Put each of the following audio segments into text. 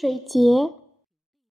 水节，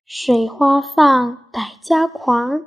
水花放，傣家狂。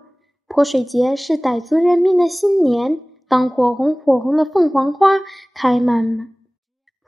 泼水节是傣族人民的新年。当火红火红的凤凰花开满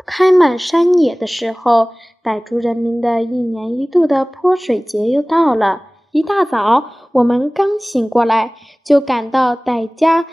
开满山野的时候，傣族人民的一年一度的泼水节又到了。一大早，我们刚醒过来，就感到傣家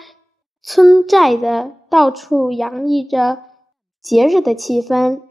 村寨的到处洋溢着节日的气氛。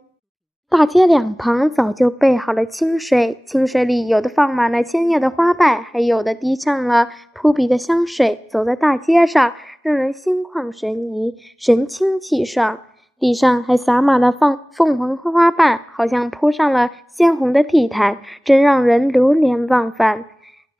大街两旁早就备好了清水，清水里有的放满了鲜艳的花瓣，还有的滴上了扑鼻的香水。走在大街上，让人心旷神怡，神清气爽。地上还洒满了放凤凰花瓣，好像铺上了鲜红的地毯，真让人流连忘返。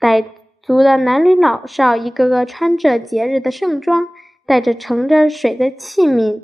傣族的男女老少，一个个穿着节日的盛装，带着盛着水的器皿，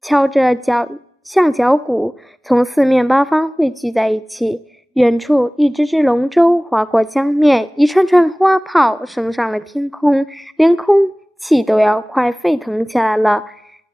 敲着脚。象脚鼓从四面八方汇聚在一起，远处一只只龙舟划过江面，一串串花炮升上了天空，连空气都要快沸腾起来了。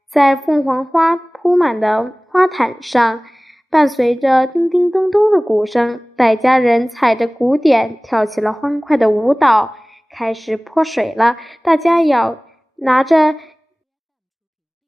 在凤凰花铺满的花毯上，伴随着叮叮咚咚的鼓声，傣家人踩着鼓点跳起了欢快的舞蹈，开始泼水了。大家要拿着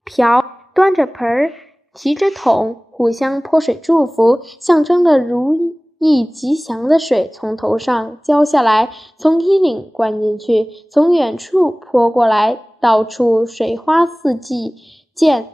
瓢，端着盆儿。提着桶，互相泼水祝福，象征着如意吉祥的水从头上浇下来，从衣领灌进去，从远处泼过来，到处水花四季。见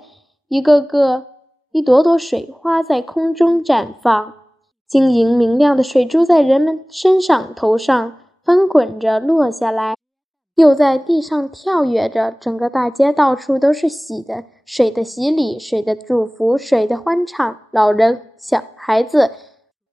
一个个、一朵朵水花在空中绽放，晶莹明亮的水珠在人们身上、头上翻滚着落下来。又在地上跳跃着，整个大街到处都是洗的水的洗礼，水的祝福，水的欢唱。老人、小孩子、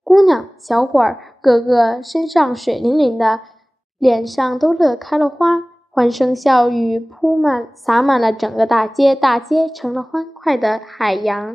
姑娘、小伙儿，个个身上水淋淋的，脸上都乐开了花，欢声笑语铺满，洒满了整个大街，大街成了欢快的海洋。